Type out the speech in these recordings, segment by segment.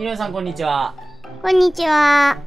ひろさんこんにちは。こんにちは。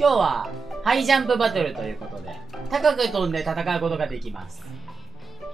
今日はハイジャンプバトルということで、高く飛んで戦うことができます。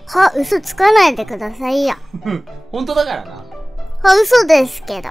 は、嘘つかないでくださいよ。本当だからな。は、嘘ですけど。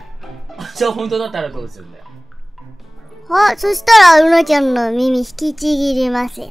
じゃあ本当だったらどうするんだよ。は、そしたら、うなちゃんの耳引きちぎりますよ。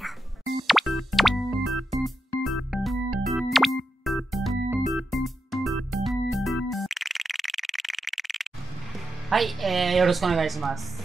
はい、えー、よろしくお願いします。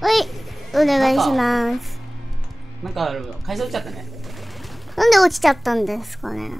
はい、お願いします。なんか、会社落ちちゃったね。なんで落ちちゃったんですかね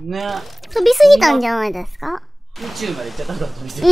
ね飛びすぎたんじゃないですか？宇宙まで行っちゃったんだと見て。う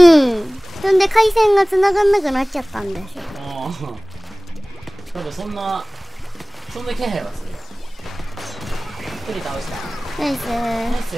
ん。そんで回線が繋がんなくなっちゃったんですよ。もう、多分そんな、そんな気配はするよ。一人倒した。ナイスナイス。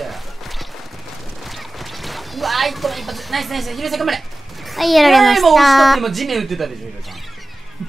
うわー、一個目一発。ナイスナイス。ヒロさん頑張れ。はい、やられまし今押したってた。今地面打ってたでしょ、ヒロさん。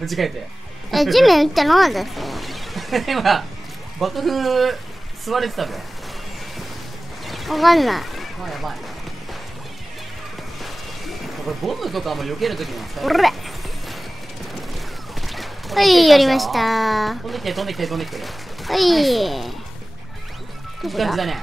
間違えて。え、地面打ってないですよ。今、爆風吸われてたべ。わかんない。あ、やばい。これボムとかも避けるときに使おらはい、やりまし。た。飛んできて、飛んできて、飛んできてる。はい。いい感じだね。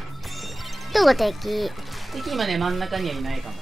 どこ敵？敵今ね、真ん中にはいないかも。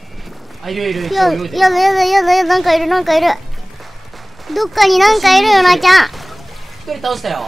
あ、いるいるいる。や、やだやだやだやだ、なんかいるなんかいる。どっかになんかいるようなちゃん。一人倒したよ。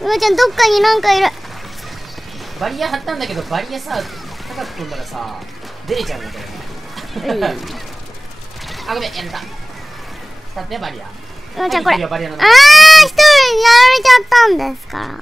うなちゃんどっかになんかいる。バリア張ったんだけど、バリアさ、高く飛んだらさ、出れちゃうんだけどね。あ、ごめん、やめた。使って、バリア。うなちゃんこれ。あー、入ってくるよバリアの一中人やられちゃったんですから。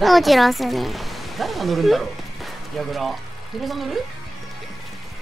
誰落ちロスに。誰が乗るんだろうヤグラ。ヒロさん乗る？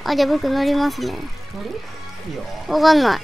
あ、じゃあ僕乗りますね。乗る？いいよ。わかんない。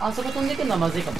あそこ飛んでくるのはまずいかも。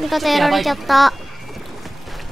味方やられちゃった。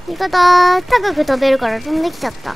味方、高く飛べるから飛んできちゃった。あ、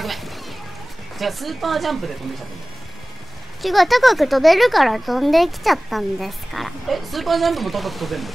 ごめん。じゃあ、スーパージャンプで飛んできちゃったんだよ。違う、高く飛べるから飛んできちゃったんですから。え、スーパージャンプも高く飛べるの？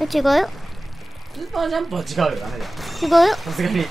え、違うよ。スーパージャンプは違うよ、ダメだよ。違うよ。さすがに。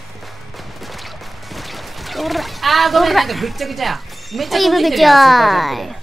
あー、ごめん、なんかぐっちゃぐちゃや。めっちゃはい飛んできてるよ、スーパージぐっちゃャン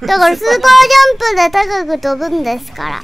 プで。だからスーパージャンプで高く飛ぶんですから。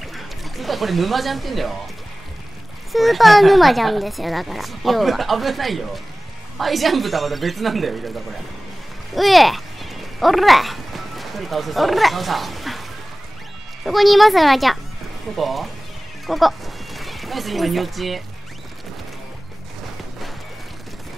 スーパーこれ沼ジャンって言うんだよ。スーパー沼ジャンですよ、だから。要は。危ないよ。ハイジャンプとはまた別なんだよ、いろいろこれ。うえ。おら。おら。そこにいます、うなちゃん。どこここ。ナイス、今、に落ち。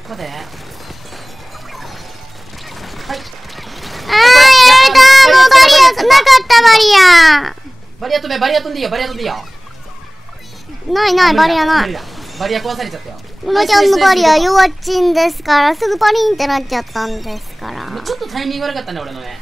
待ってなかったババリア飛べ、バリア飛んでいいよ、バリア飛んでいいよ。リア。ないない、バリアない。バリア壊されちゃったよ。うなちゃんのバリア弱っちんですから、すぐパリンってなっちゃったんですから。ちょっとタイミング悪かったね、俺のね。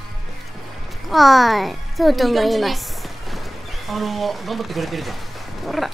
はい。そうと思います。あのー、頑張ってくれてるじゃほら。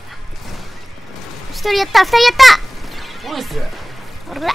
一人やった、二人やっん。ナイス。たほら。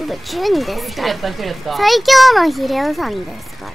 うわ、チュンで一すから。人やった、一人やった。も最強のヒレオさんですから。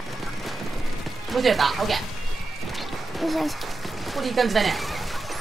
う一人やった。オッケー。よしよし。これいい感じだね。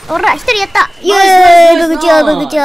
ほら、一人やったイエーイナイス僕ちょい、僕ちょ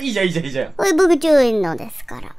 い。いいじゃん、いいじゃん、いいじゃん。おい、僕ちょいのですから。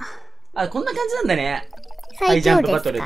あ、こんな感じなんだね。ハ最強ですから。。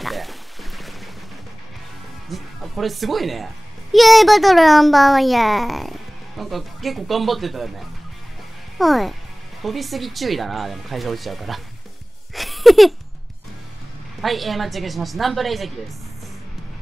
これすごいね。イエーイバトルナンバーワンイエーイ。なんか結構頑張ってたよね。はい。飛びすぎ注意だな、でも会社落ちちゃうから。はい、えー、マッチングしました。ナンプレイ席です。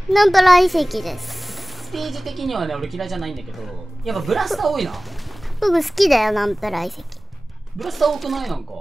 ナンプラ遺跡です。ステージ的にはね、俺嫌いじゃないんだけど、やっぱブラスター多いな。僕好きだよ、ナンプラ遺跡。ブラスター多くない？なんか。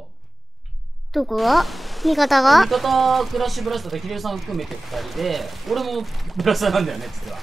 どこが？味方味が方クラッシュブラスターでキリルさん含めて2人で、俺もブラスターなんだよね、実は。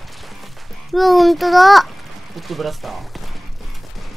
うわ、ほんとだ。ホットブラスター。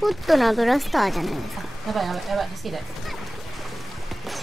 ホットなブラスターじゃないですか。やばいやばいやばい、助けて。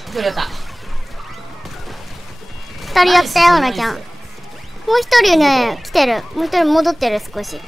一人やった？二人やったよ、なちゃん。もう一人ね、来てる。もう一人戻ってる、少し。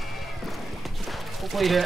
ここいる。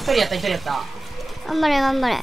一人やった、一人やった。頑張れ、頑張れ。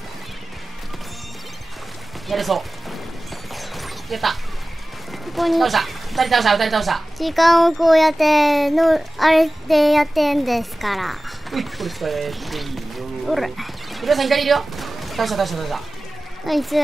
やれそう。やった。ここに倒した。二人倒した、二人倒した。時間をこうやっての、あれでやってんですから。うい、これ使えていいよ。ほら。ヒロさん左いるよ。倒した、倒した、倒した。ナイス。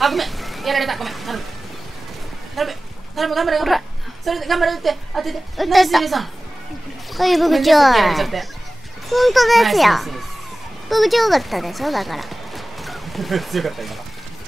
あ、ごめん。やられた。ごめん。頼む。頼む。頼頼む頑張れ頑張れ。それで頑張れ打って。当てて。た。ナイスリさん？はい、ごめんね僕長。さっきやられちゃっ本て当ですよ僕長だったでしょだから。強かった今。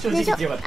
あー、じゃあ後ろ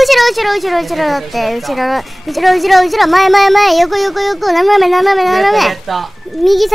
後ろ後ろ後ろ後ろだって。後ろ、後ろ後ろ後ろ、前前前、横横横、斜め斜めや斜め。ったやった。右30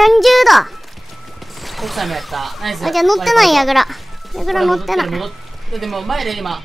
奥さんもやった。ナイス。度。あ、じゃあ乗ってないやがぐら。やぐら乗ってない。でも前で今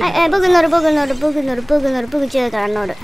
はい、はい、僕乗る僕乗る僕乗る僕乗る僕強いから乗る。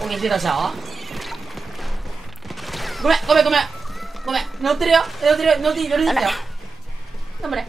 オッケー出たしたごめんごめんごめんごめん乗ってるよ乗ってるよ乗っていい乗っていいんだよ頑張れ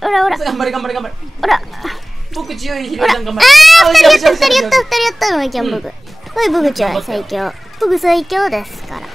ほらほら、頑張れ頑張れ頑張れほら。僕強いひろりさん頑張れあー、二人やった二人やった二人やったのいちゃん僕。はい、僕強い最強。僕最強ですから。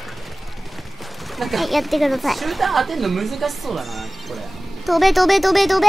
なんかはい、やってください。シューター当てんの難しそうだなこれ飛べ飛べ飛べ飛べ。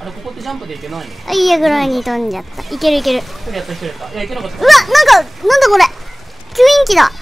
あれここってジャンプでいけないの？一はい、やぐらに飛んじゃった。いけるいける。人やった一人やったいやいけなかったうわ、なんか、なんだこれ。吸引機だ。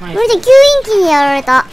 これで吸引機にやられた。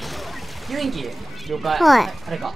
吸引機？了解はいあれか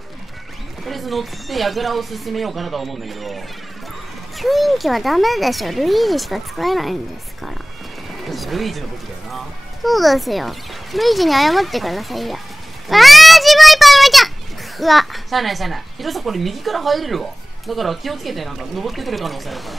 とりあえず乗って矢倉を進めようかなとは思うんだけど吸引機はダメでしょ。ルイージしか使えないんですから。ルイージの武器だよなそうですよ。ルイージに謝ってくださいよ。あー、自分いっぱいちゃん。うわ、しゃあないしゃあないヒロさんこれ右から入れるわだから気をつけてなんか登ってくる可能性あるから。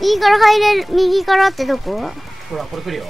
右から入れる、右からってどこ？ほらこれ来るよ。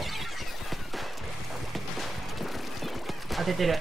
当ててる。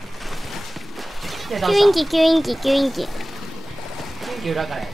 吸引機、吸引機、吸引機。吸引機裏からや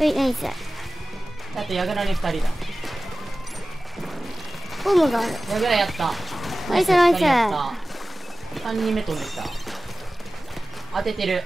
うい、ナイス。だって矢倉に2人だ。ボムがある。矢倉やった。ナイスナイス。二人やった。3人目飛んできた。当ててる。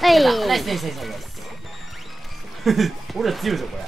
はい。ナイスナイスナイスナイス 俺ら強いぞこれ。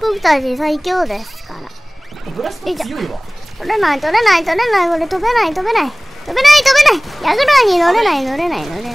僕たち最強ですから。ブラスト強いわ。取れない、取れない、取れない。これ飛べない、飛べない。飛べない、飛べない。矢倉に乗れない、乗れない、乗れない。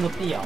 乗っていいよ。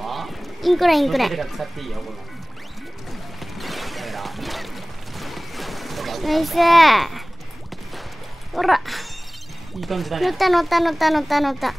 インクラインクライ使っていいよこの。ナイス。ほら。いい感じだね。乗った乗った乗った乗った乗った。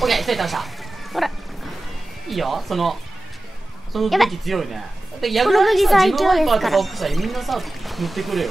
オッケー一人倒した。ほら。いいよ。そのその武器強いね。だって矢この武器倉にさ自分ワイパーとかみんなさ乗ってくれよ。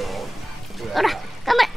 ほら頑張れ。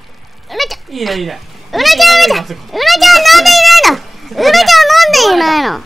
うなちゃん。いいねいいね。うなちゃんうなちゃんうなちゃんなんでいないの。うなちゃんなんでいないの。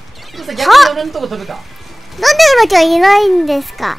逆に俺のとこ飛ぶかうなちゃんいないんですか？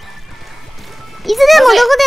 いつでもどこ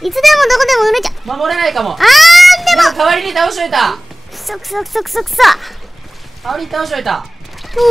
でもいつでもどこでもうなちゃん。守れないかも。あーででも代わりに倒しといた。くそくそくそくそ。くそ代わりに倒しといた。なん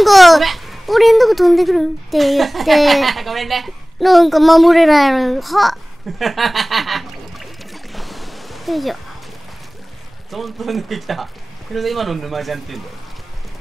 ごか俺んとこ飛んでくるって言って ごめんね。なんか守れないのは よいしょ。どんどんできた。ヒロさん今の沼じゃんって言うんだよ。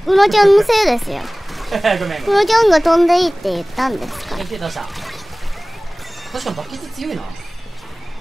うなちゃんのせいですよ。ごめんごめん。うなちゃんが飛んでいいって言ったんですか。確かにバケツ強いな。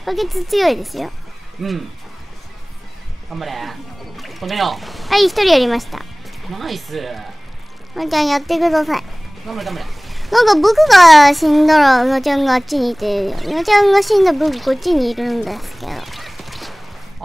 バケツ強いですよ。うん。頑張れ。止めよはい一人やりました。うナイスうなちゃんやってください。頑張れ頑張れ。なんか僕が死んだらうなちゃんがあっちにいてうなちゃんが死んだら僕こっちにいるんですけど。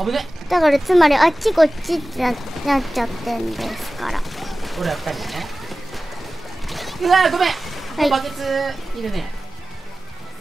危ね。だからつまりあっちこっちってななっちゃってんですから。俺ら二人でね。うわーごめん、はい。バケツいるね。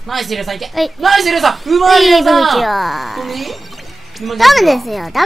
ナイスヒロさんいけ、はい。ナイスヒロさん。うまはいいヒロさん。僕は。いダメですよ。ダメダメダメダ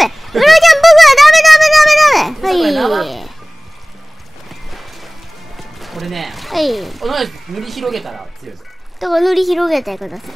メ。うなちゃん僕はダメダメダメダメ。ダメ嘘これねはい。お塗り広げたら強いぞ。だから塗り広げてください。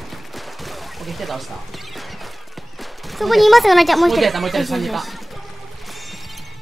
オッケー手倒した。そこにいますようなちゃんもう一人もう一人人か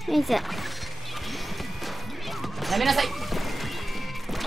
ナイスやめなさい。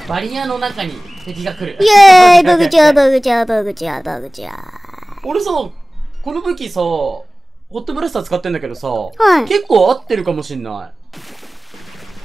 バリアの中に敵が来る。イエーイボグチャーボグチャーボグチャーボグチャー俺さこの武器さホットブラスター使ってんだけどさ、はい。結構合ってるかもしんない。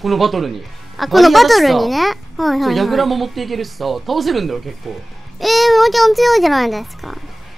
このバトルにあこのバトルにね。はいはい、そう矢倉はい、も持っていけるしさ倒せるんだよ結構。えー、うなちゃん強いじゃないですか。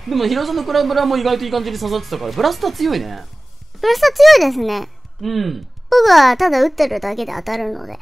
でもヒロさんのクラブラも意外といい感じに刺さってたからブラスター強いね。ブラスター強いですね。うん。僕はただ撃ってるだけで当たるので。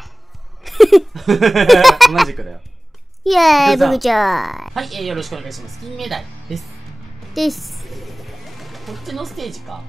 同じくだよ。イエーイどうぞ。ボグチャはい、えー、よろしくお願いします。金メダルです。ーです。こっちのステージか。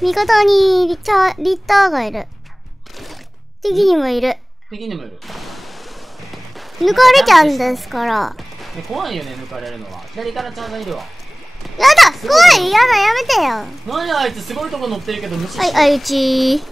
味方にリチャリッターがいる敵にもいる。敵にもいる。抜かれちゃうんですから。ね怖いよね抜かれるのは。左からチャージャーいるわ。やだ怖いやだやめてよ。何あいつすごいとこ乗ってるけど無視してはい相打ち。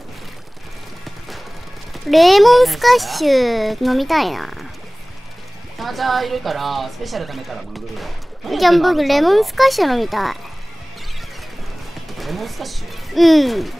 レモンスカッシュ飲みたいな。チャージャーいるからスペシャル貯めたら潜るよ。じゃあ僕レモンスカッシュ飲みたい。レモンスカッシュ？うん。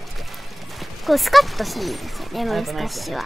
こうスカッとするんですよレモンスカッシュは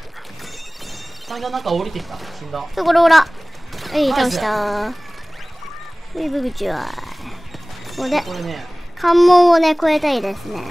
チャージャーなんか降りてきた。死んだ。ところほら。はい倒した。はいブグチュアここでこれね。関門をね超えたいですね。はい。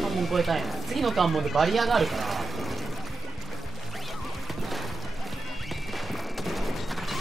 関門越えたいな次の関門でバリアがあるから。こ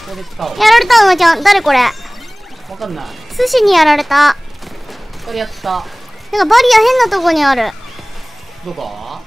こで使おう。やられたうまちゃん誰これ？わかんない。寿司にやられた。これやった。なんかバリア変なとこにある。どこ？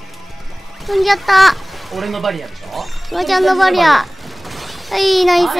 飛んじゃった。俺のバリアでしょ？うまちゃんのバリア。はいナイス。ス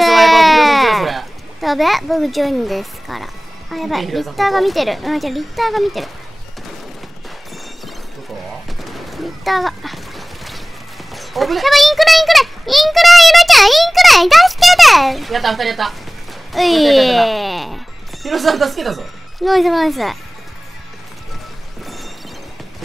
やべ僕ジョインですから。あやばい。リッターが見てる。うまちゃんリッターが見てる。どこ？リッターが。やばいインクラインクライインクライうまちゃんインクライ助けて。やった二人やった。ういヒロさん助けたぞ。ナイスナイスあ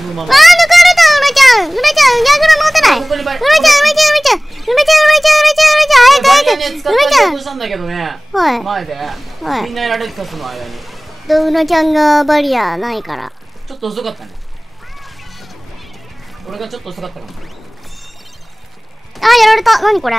ー抜かちゃんうまちゃんヤグラ持ってない。うここにバリまちゃんうまちゃんうまちゃんうまちゃんうまちゃんうまちゃんうまちゃん早く早くうとしたんうまちゃんはい前ではいみんなやられてたその間にとうなちゃんがバリアないからちょっと遅かったね俺がちょっと遅かったかもあやられた何これ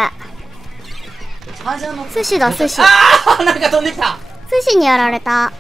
チャージャの寿司だ寿司ああなんか飛んできた寿司にやられた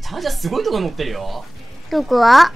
チャージャーすごいとこ乗ってるよどこは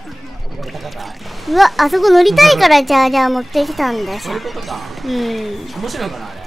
やりたかったうわあそこ乗りたいからじゃあじゃあ持ってきたんですそういうことか。うん。面白いのかなあれ。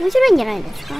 面白いんじゃないですか？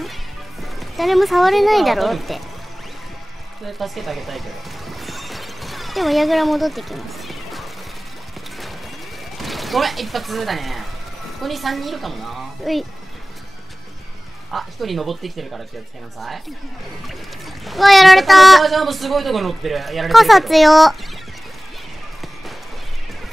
誰も触れないだろうって。それ助けてあげたいけど。でも矢倉戻ってきます。ごめん一発だね。ここに3人いるかもな。うい。あ一人登ってきてるから気をつけなさい。うわやられた。すごいとこ乗ってる。やられてる傘強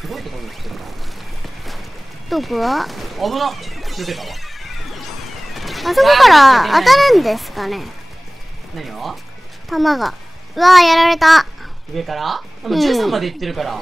すごいとこ乗ってるな。どこは？危な。抜けたわ。あそこから当たるんですかね？何を？弾が。うわやられた。上から？でもうん。13まで行ってるから、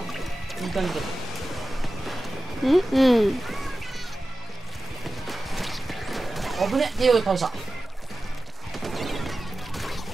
いい感じだ。んうん。危ね。手を倒した。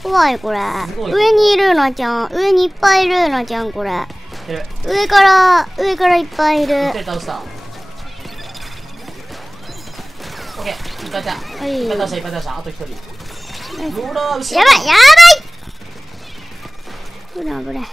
怖いこれ。上にいるのちゃん。上にいっぱいいるのちゃんこれてる。上から上からいっぱいいる。倒した。オッケー一回倒した。はい。一回倒した倒した。あと一人。ローラー後ろ。やばいやばい。危ない危ない。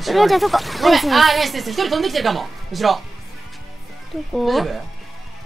後ろ。じゃあそこ。ごめん。あーナイス。ナイス一人飛んできてるかも。後ろ。スどこ？大丈夫？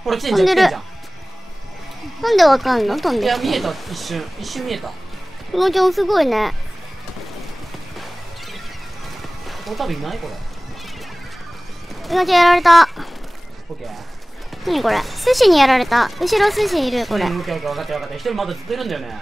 ほら来てんじゃん飛んでる。なんでわかんの？飛んんいでや見えた一瞬。一瞬見えた。このちゃんすごいねこれ多分いないこれ。やられた。オッケー。何これ？寿司にやられた。後ろ寿司いるこれ。うんオッケーオッケー分かった分かった。一人まだずっといるんだよね。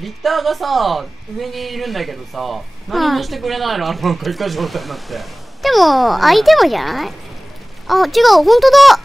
リッターがさ上にいるんだけどさ何もしてくれないの？あのなんか一回状態になって。でも相手もじゃない？あ違う本当だ。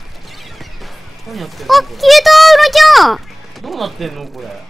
何やってんの？あ消えたうなちゃん。うなどうなってんのこれ？ちゃん消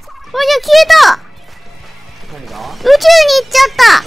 えた。何が？宇宙に行っちゃった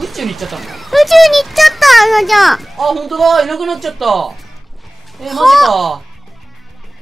宇宙に行っちゃったの？宇宙に行っちゃったうなちゃんあ本当だ。いなくなっちゃった。えー、マジか。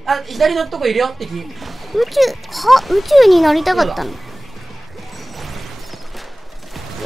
あ左のとこいるよ敵。宇宙は？宇宙になりたかったの？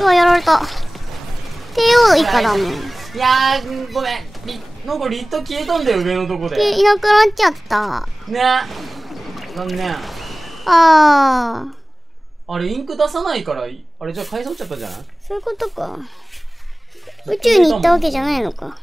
うわやられた。帝王以下だもん。いやごめん。リなんかリット消えたんだよ上のとこで。でいなくなっちゃった。ね。残念。あーあれインク出さないからいあれじゃあ買い取っちゃったんじゃない？そういうことか。宇宙に行ったわけじゃないのか。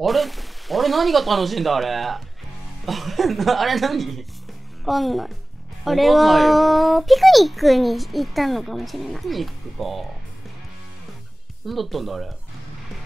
あれあれ何が楽しいんだあれ？あれなあれ何わかんないあれよはピクニックに行ったのかもしれない。ピクニックか。何だったんだあれ？は、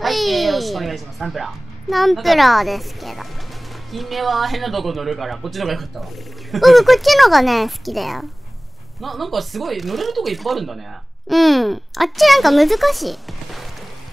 はいいえーよろしくお願いします。ナンプラー。ナンプラーですけど。金目は変なとこ乗るからこっちの方がよかったわ。僕こっちのがね好きだよななんかすごい乗れるとこいっぱいあるんだね。うん。あっちなんか難しい。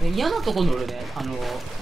え嫌なとこ乗るね。あのチ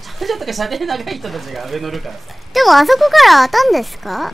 ャージャーとか射程長い人たちが上乗るからさ。でもあそこから当たんですか？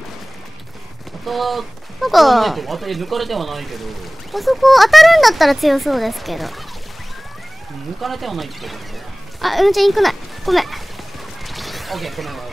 当たっなんか、当たり抜かれてはないけど。あそこ当たるんだったら強そうですけど。抜かれてはないけどあ、うのちゃん行くない。ごめん。オッケーごめんごめんい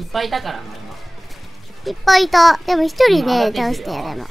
いっぱいいたからな今。いっぱいいた。でも一人うんで倒してやれば。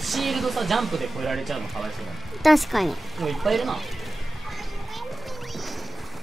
シールドさジャンプで越えられちゃうのかわいそうだ確かに。でもいっぱいいるな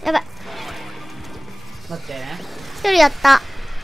やばい。待ってね一人やった。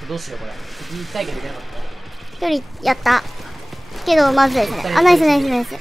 どうしようこれ行きたいけどいけなかっ一人やった。けど、まずいそれ。あ、ナイスナイスナイス。たあ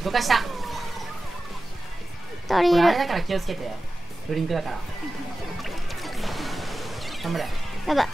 ーどかした一人いる。だから気をつけてブリンクだから頑張れやばい。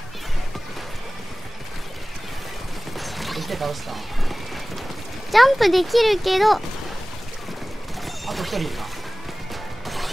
して倒した。ジャンプできるけど、あと一人いるな。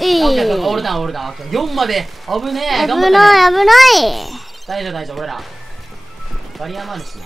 えーオルい。ダウンオー。ルダウンオッケー。4まで。危ねえ。危ない、危ない。大丈夫大丈夫。俺ら。バリアもあるしな。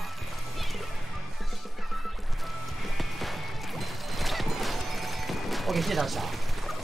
オッケー来て倒した。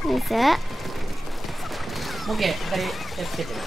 ナイス。オッケー左やっつけて。る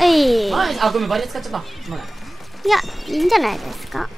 え。い。いマジ？あごめんバリア使っちゃった。まだや、いいんじゃないですか？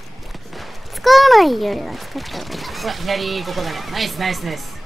使わないよりは使った方がいい。ほら左ここだねナイスナイスナイス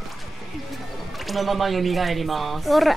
このまま蘇りますおら。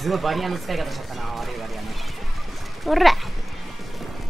すごいバリアの使い方しちゃったな悪いバリアのおら。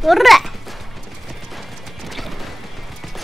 おら。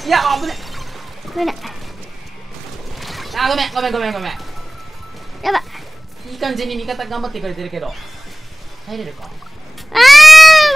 いや危ね危ない。あごめんごめんごめんごめんやばい。いい感じに味方頑張ってくれてるけど入れるか？あー、ご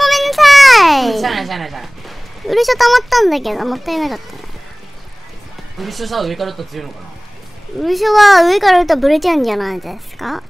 めんなしゃあさい。ないしゃあないしゃあないウルショ溜まったんだけど、もったいなかったな。ウルショさ上から打ったら強いのかな？ウルショは上から打ったらブレちゃうんじゃないですか？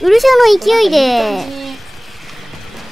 ウルショの勢いで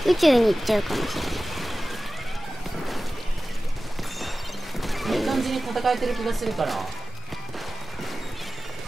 宇宙に行っちゃうかもしれない。いい感じに戦えてる気がするから。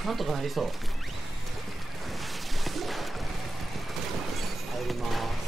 なんとかなりそう。入ります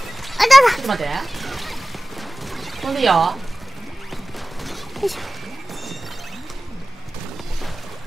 あ、だだちょっと待って。飛んでいいよよいしょ。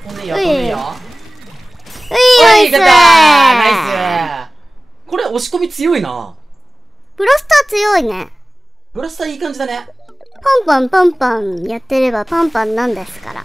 飛んでいいよ飛んでいいよういよいしょナイス。これ押し込み強いな。ブラスター強いね。ブラスターいい感じだね。パンパンパンパンやってればパンパンなんですから。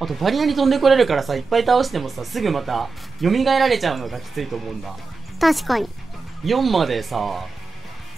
あとバリアに飛んでこれるからさいっぱい倒してもさすぐまた蘇られちゃうのがきついと思うんだ。確かに。4までさ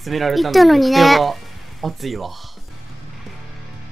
詰められたのにね熱いわ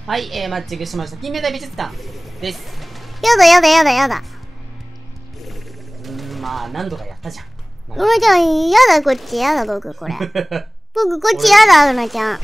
はい、えー、マッチングしました金メダル美術館ですやだやだやだやだ。うーんまあ何度かやったじゃんうなちゃん、やだこっち、やだ僕これ。僕こっちやだ、うなちゃん。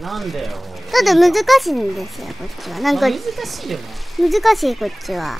なんだよだって難しいんですよ、こっちは。なんかまあ難しいよね難しい、こっちは。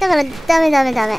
だから、ダメダメダメ。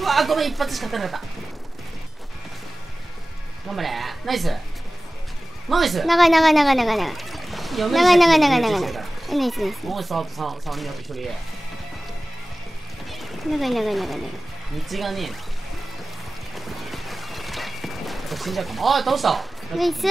うわーごめん一発しか当たらなかった頑張れナイスナイス長い長い長い長い長い。長長い長い長い長い長い。えナイスナイス。もうさあと3 3人あと1人長い長い長い長い。道がねえ。な死んじゃうかも。ああ倒した。ナイス。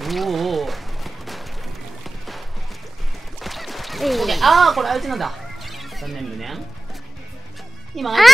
おーおー。えいオッケー。ああこれ相手なんだ。残念無念。今あー、やれ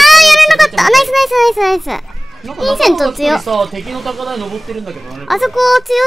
なかった。ナイスナイスナイスナイスなんヴィンセント強いさ敵の高台登ってるんだけどねあそこ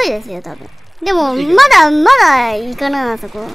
強いですよ、多分。でも、まだ、まだいいかな、あそこ。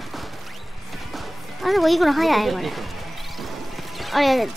あそこ行くの早い、これ。あれ、いジ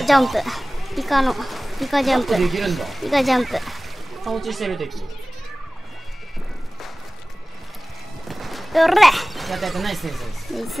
ャンプ。イカの、イカジャンプ。できるんだイカジャンプ。放置してる敵うれやったやったナイスナイスナイス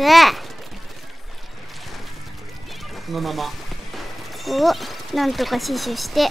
このままここを、なんとか死守して。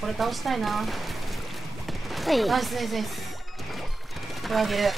これ倒したいな。はい。ナイスナイスナイス。これあげる。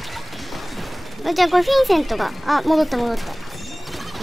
あじゃあこれフィンセントが、あ、戻った戻った。な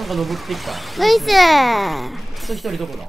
んか登ってきた。ナイス。人一人どこだ？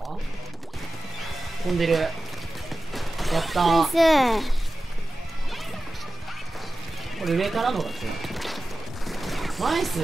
飛んでる。やったナイース。これ上からのが強い。ナイス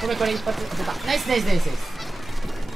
これこれ一発。当てた。ナイスナイスナイスナイス。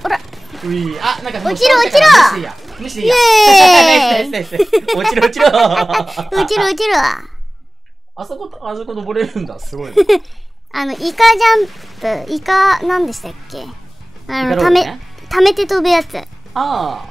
おら。ういあなんか落ちろ下から無視でいいや。無視でいいや。イエーイ。ナイスナイスナイス落ちろ落ちろ。落ちる落ちるわあそこ、あそこ登れるんだ。すごいね。あのイカジャンプイカなんでしたっけ？あのイカローためためて飛ぶやつ。ああ。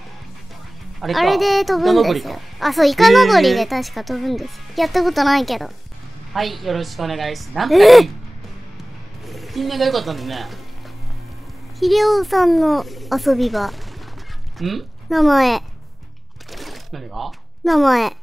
あれか。あれで飛ぶんですよ。あそうイカ登りで確か飛ぶんです。やったことないけど。はい、よろしくお願いします。なんて金目が良かったんだね。秀夫さんの遊び場ん？名前何が？名前え、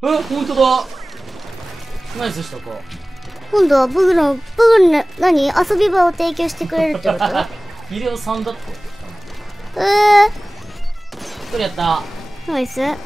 ほんとだ。ナイスしたか。今度は僕の僕の何？遊び場を提供してくれるってこと？ヒデオさんだって。えー一人やった。ナイスあーラジャ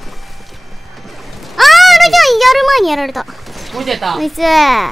ンやる前にやられたもう一人やったナ。イスね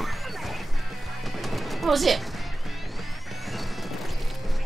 惜しい。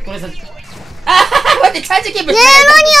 これさ、あー待って、チャージキープえ何や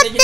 ってんの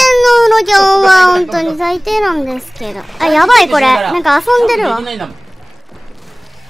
ラジャンは。本当に。最低なんですけど。あやばいこれ。なんか遊んでるわ。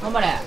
頑張れ。や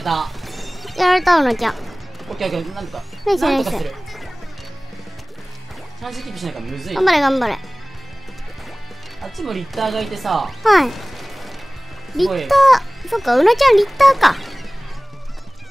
った。やられたうなちゃんオッケーオッケー、なんとか。ナイスなんとかする。チャージキープしないからむずい。頑張れ頑張れ。あっちもリッターがいてさ、はい。リッター。そっかうなちゃんリッターか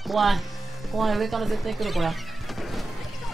怖い。怖い、上から絶対来る、これ。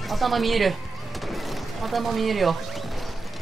頭見える。頭見えるよ。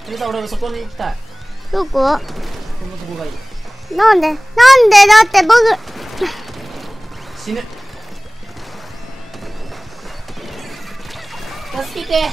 それさ、俺はそこに行きたい。どこ？このそこがいい。なんで？なんで？だって僕死ぬ。助けてう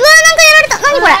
わなんかやられた何これ？あ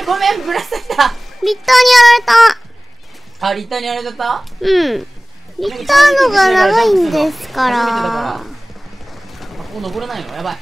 ーごめん、ぶら下げた。リッターあ、リッターにやられちゃったにやられた？うんリッターのが長いんですかららあ、ここ登れないの？やばい。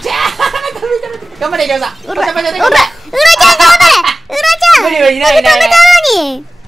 じゃあなんか見たら頑張れ、りょうさん。うらうらうらちゃん頑張れうらちゃん無理はいないいないいない。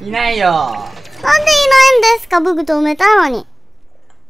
何いないよ。なんでいないんですか？僕止めたのに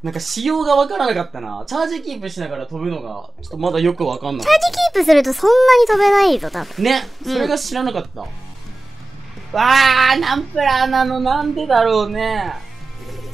なんか仕様がわからなかったな。チャージキープしながら飛ぶのが、ちょっとまだよくわかんないチャ。ージキープするとそんなに飛べないぞ多分ね、それが知らなかった。わー、ナンプラーなのなんでだろうね。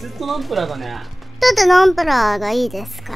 ずっとナンプラーだね。だってナンプラーがいいですか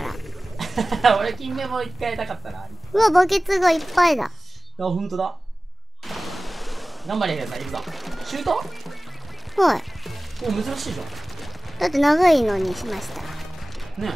ら 俺、金目も一回やりたかったな。うわバケツがいっぱいだあ、ほんとだ。頑張れ、ヘイさん、行くぞ。シュート？はいお、珍しいじゃだって長いのにしましたん。ね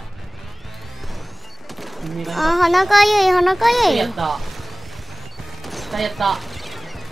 金目があー鼻かゆい鼻かゆいやった。一回やった。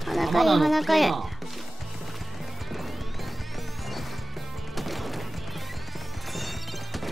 鼻かゆい鼻かゆい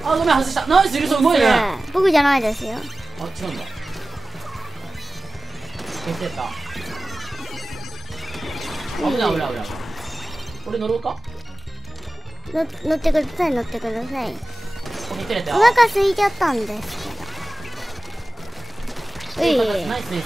あ、ごめん、外した。ナイス、許そう、うまいね。あ、僕じゃないですよ違うんだ。決定った。危ない、危ない、危ない。俺乗ろうか？の乗ってください乗ってくださいおよ。腹空いちゃったんですけどういナイス、ナイス、ナイ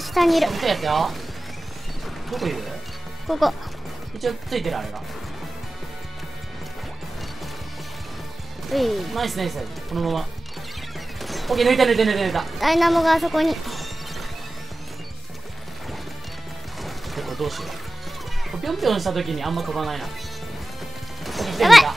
ス。下にいる。どこいる？ここ一応ついてる、あれが。いナイス、ナイス、このまま。オッケー、抜いた、抜いた、抜いた、抜いた。ダイナモがあそこに結構どうしよう。これぴょんぴょんした時にあんま飛ばないな。やだ。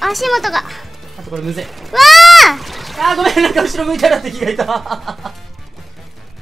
足元がわあとこれむずい。ああーごめんなんか後ろ向いたら敵がいた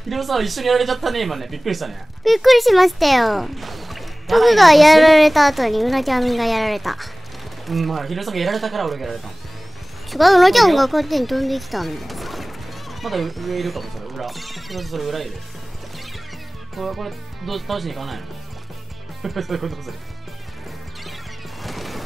ヒロさん一緒にやられちゃったね今ねびっくりしたねびっくりしましたよ僕がやられた後にうなちゃんがやられたうんまあヒロさんがやられたから俺がやられたの。違ううなちゃんが勝手に飛んできたんですまだ上いるかもそれ裏。ヒロさんそれ裏いる。これこれどう倒しに行かないの？そういうことする？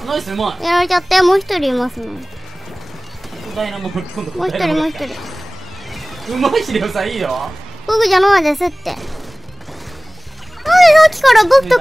ナイスうまい。やられちゃってもう一人いますもん。もダイナモ今度う一人もう一人。うまいヒロさんいいよ。僕じゃないですって。なんでさっきから僕と勘違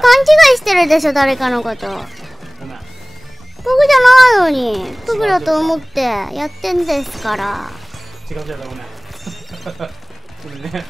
いしてるでしょ誰かのこと僕じゃないのに僕だと思ってやってんですから。違う違うごめん。ね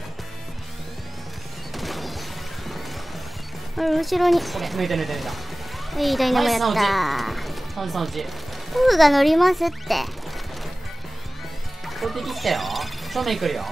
あれ後ろに。これ抜いた抜いた抜いた。いいダイナモやった。僕が乗りますって。こう敵来たよ。正面来るよ。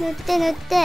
塗って塗って。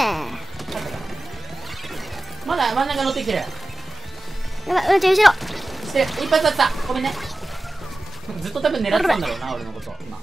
まだ真ん中乗ってきてるやばいうんちゃん後ろ。してる。一発だった。ごめんね。ずっと多分狙ってたんだろうな俺のこと。今。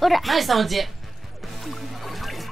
おらナイスサウジ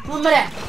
頑張れ。なんでも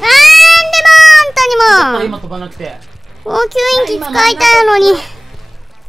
ちょっと本当にも今飛ばなくて。うもう吸引機使いたいのに。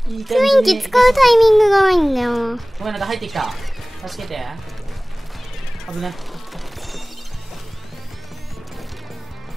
吸引じに機使うタイミングがないんだよ。ごめんなんか入ってきた。助けて。危ね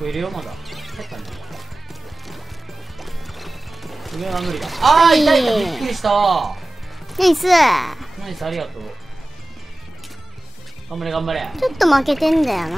増えるよまだ。入ったね上は無理だ。あー痛い。はい。びっくりした。ナイス。ナイスありがとう。頑張れ頑張れ。ちょっと負けてんだよな。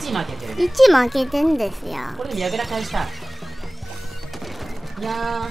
1負けてる1負けてんですよ。これで矢倉返した。いいやー。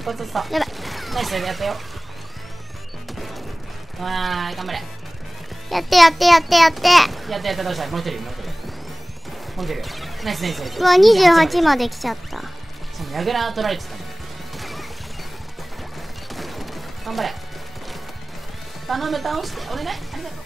一発さやばい。ナイスやったよ。あー頑張れ。やってやってやってやって。やったやったどうした？もう一人もう一人もう一人ナイスナイスナイス。うわ28まで来ちゃった。しかも矢倉取られてたね頑張れ。頼む倒してお願い。ありがと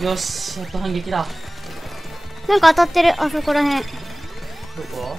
う。よしやっと反撃だ。なんか当たってるあそこらへんどこ？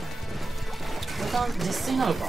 ボタン実炊なのか？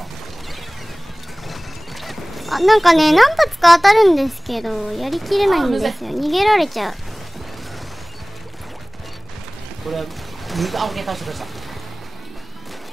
あなんかね何発か当たるんですけどやりきれないんですよ。逃げられちゃうこれはあオッケー倒した倒した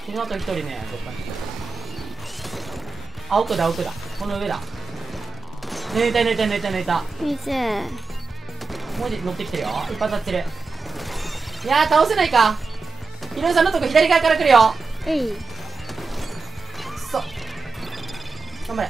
この後一人ねどっかに。あ奥だ奥だ。この上だ。抜いた抜いた抜いた抜いた。ナイスもう一人乗ってきてるよ。一発当ってる。いやー倒せないか。ひろみさんのとこ左側から来るよ。えい。くそ。頑張れ。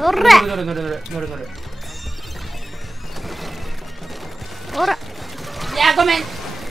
おら乗る乗る乗る乗る乗る乗るやーごめん。い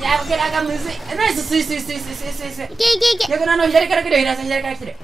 やー僕らがむずい。ナイススイスイスイスイスイスイスイいけいけいけ。逆のあの左から来るよ平井さん左から来てる。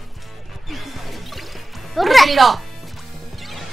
おら。ナイスリード。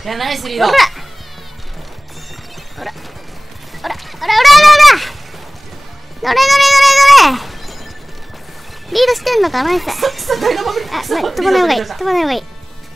いやナイスリード。おら。おら。おらおらおらおらおら。乗れ乗れ乗れ乗れ。リードしてんのかナイスくそダイナモブリあ、ま飛ばない方がいい。飛ばない方がいい。オッ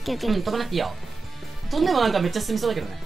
ケーオッケー。うん飛ばなくていいよ。飛んでもなんかめっちゃ進みそうだけどね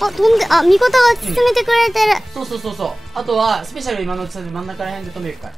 あ飛んであ味方が進めてくれてる。そうそうそうそう。あとはスペシャル今のうち真ん中ら辺で飛んでいくか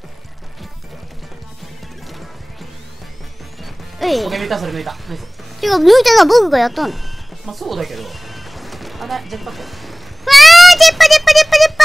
ら。うい。オッケー抜いたそれ抜いたナイス。てか抜いたのは僕がやったの。わまあそうだけど。あだジェットパックージェッパジェッパジェッパジェッパ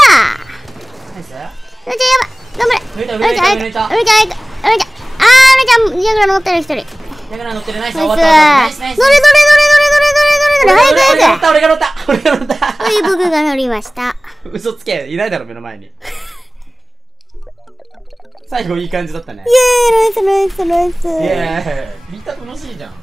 ナイス。うちゃやばい。頑張れ。抜いたうちゃあ抜いた。抜いたうちゃあうちゃあーうちゃんヤグラ乗ってる一人。ナイスだから乗ってる。ナイス乗れ乗れ終わった終わった。ナイスナイス。乗れ乗れ乗れ乗れ乗れ乗れ早く。俺が乗った俺が乗った俺が乗った。はい僕が乗りました。嘘つけいないだろ目の前に。最後いい感じだったね。イエーイナイスナイスナイス。イエーイ。見た楽しいじゃん。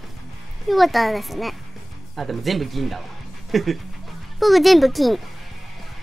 よかったですね。あでも全部銀だわ。僕全部金。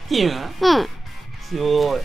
金？うん。すごい。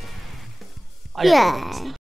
ありがとうございました